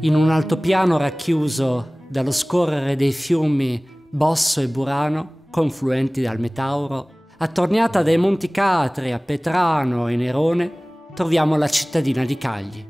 in un altopiano racchiuso dallo scorrere dei fiumi Bosso e Burano, confluenti dal Metauro, attorniata dai monti Catria, Petrano e Nerone, troviamo la cittadina di Cagli.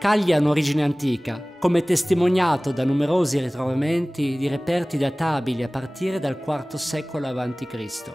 Cagli ha un'origine antica, come testimoniato da numerosi ritrovamenti di reperti databili a partire dal IV secolo a.C.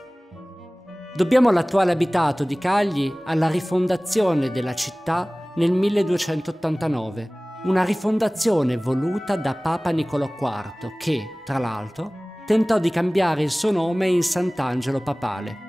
Dobbiamo l'attuale abitato di Cagli alla rifondazione della città nel 1289 una rifondazione voluta da Papa Niccolò IV che, tra l'altro, tentò di cambiare il suo nome in Sant'Angelo Papale.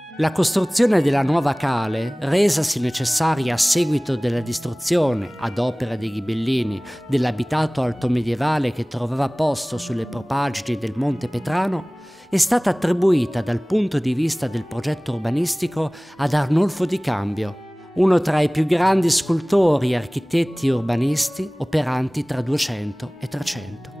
La costruzione della nuova cale, resasi necessaria a seguito della distruzione, ad opera dei ghibellini, dell'abitato altomedievale che trovava posto sulle propagini del Monte Petrano, è stata attribuita dal punto di vista del progetto urbanistico ad Arnolfo di Cambio, uno tra i più grandi scultori, architetti e urbanisti operanti tra 200 e 300.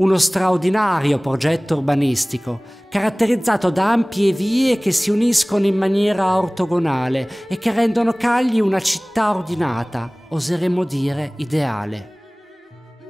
Uno straordinario progetto urbanistico, caratterizzato da ampie vie che si uniscono in maniera ortogonale e che rendono Cagli una città ordinata, oseremmo dire ideale.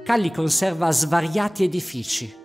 Cagli conserva svariati edifici.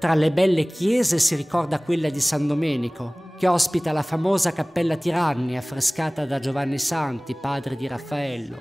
Tra le belle chiese si ricorda quella di San Domenico, che ospita la famosa Cappella Tiranni affrescata da Giovanni Santi, padre di Raffaello,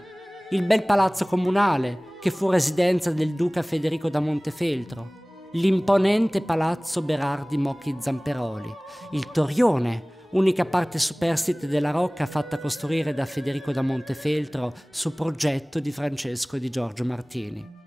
il bel palazzo comunale che fu residenza del duca Federico da Montefeltro, l'imponente palazzo Berardi Mocchi Zamperoli, il Torione, unica parte superstite della rocca fatta costruire da Federico da Montefeltro su progetto di Francesco e di Giorgio Martini.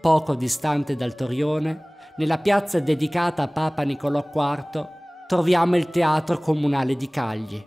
Poco distante dal Torione, nella piazza dedicata a Papa Niccolò IV, troviamo il Teatro Comunale di Cagli.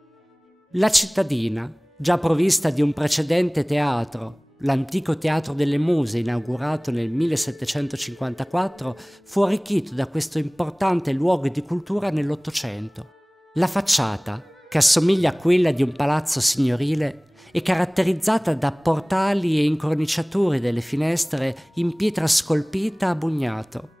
La cittadina, già provvista di un precedente teatro, l'antico Teatro delle Muse, inaugurato nel 1754, fu arricchito da questo importante luogo di cultura nell'Ottocento. La facciata, che assomiglia a quella di un palazzo signorile, è caratterizzata da portali e incorniciature delle finestre in pietra scolpita a bugnato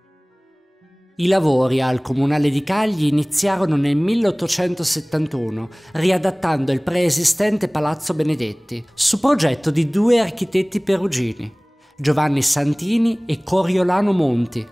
i lavori al Comunale di Cagli iniziarono nel 1871, riadattando il preesistente Palazzo Benedetti, su progetto di due architetti perugini, Giovanni Santini e Coriolano Monti.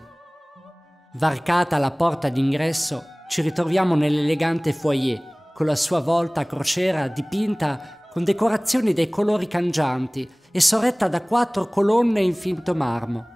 Varcata la porta d'ingresso, ci ritroviamo nell'elegante foyer, con la sua volta a crociera dipinta con decorazioni dei colori cangianti e sorretta da quattro colonne in finto marmo.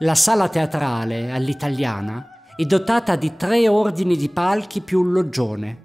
La sala teatrale, all'italiana, è dotata di tre ordini di palchi più un loggione,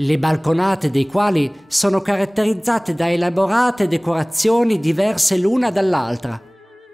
le balconate dei quali sono caratterizzate da elaborate decorazioni diverse l'una dall'altra.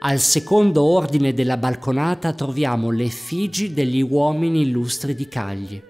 Al secondo ordine della balconata troviamo le effigi degli uomini illustri di Cagli.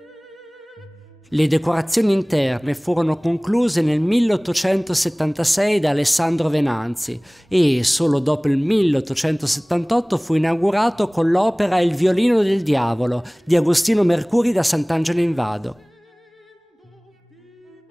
Le decorazioni interne furono concluse nel 1876 da Alessandro Venanzi e solo dopo il 1878 fu inaugurato con l'opera Il violino del diavolo di Agostino Mercuri da Sant'Angelo in Vado.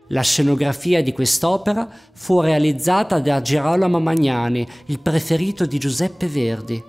La scenografia di quest'opera fu realizzata da Girolamo Magnani, il preferito di Giuseppe Verdi.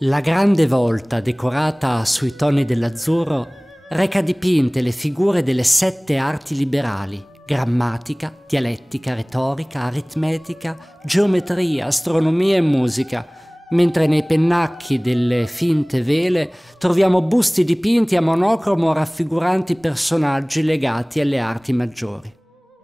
La grande volta decorata sui toni dell'azzurro reca dipinte le figure delle sette arti liberali, grammatica, dialettica, retorica, aritmetica, geometria, astronomia e musica, mentre nei pennacchi delle finte vele troviamo busti dipinti a monocromo raffiguranti personaggi legati alle arti maggiori.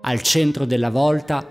Al centro della volta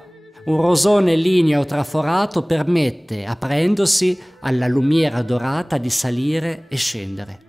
un rosone ligneo traforato permette, aprendosi, alla lumiera dorata di salire e scendere.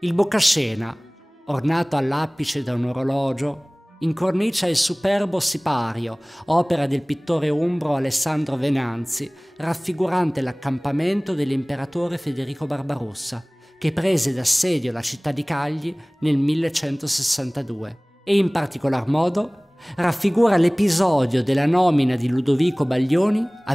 Il boccascena, ornato all'apice da un orologio, incornicia il superbo sipario, opera del pittore umbro Alessandro Venanzi, raffigurante l'accampamento dell'imperatore Federico Barbarossa, che prese d'assedio la città di Cagli nel 1162 e in particolar modo raffigura l'episodio della nomina di Ludovico Baglioni a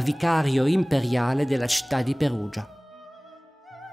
vicario imperiale della città di Perugia.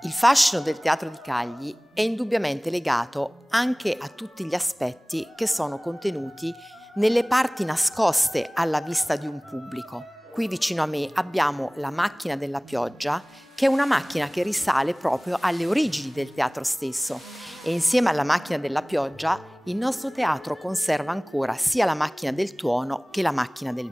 Il fascino del teatro di Cagli è indubbiamente legato anche a tutti gli aspetti che sono contenuti nelle parti nascoste alla vista di un pubblico. Qui vicino a me abbiamo la macchina della pioggia, che è una macchina che risale proprio alle origini del teatro stesso e insieme alla macchina della pioggia il nostro teatro conserva ancora sia la macchina del tuono che la macchina del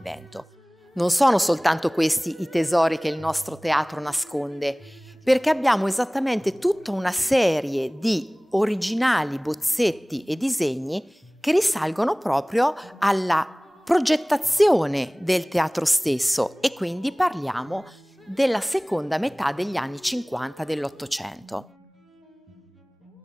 vento. Non sono soltanto questi i tesori che il nostro teatro nasconde, perché abbiamo esattamente tutta una serie di originali bozzetti e disegni che risalgono proprio alla progettazione del teatro stesso e quindi parliamo della seconda metà degli anni 50 dell'Ottocento.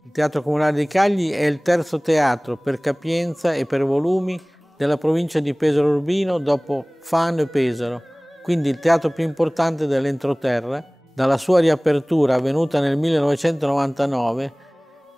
Il Teatro Comunale di Cagli è il terzo teatro per capienza e per volumi della provincia di Pesaro Urbino dopo Fano e Pesaro, quindi il teatro più importante dell'entroterra dalla sua riapertura avvenuta nel 1999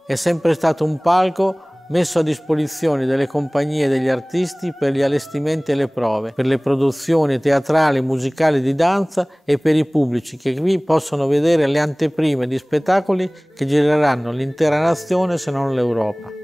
è sempre stato un palco messo a disposizione delle compagnie e degli artisti per gli allestimenti e le prove, per le produzioni teatrali, musicali di danza e per i pubblici che qui possono vedere le anteprime di spettacoli che gireranno l'intera nazione se non l'Europa.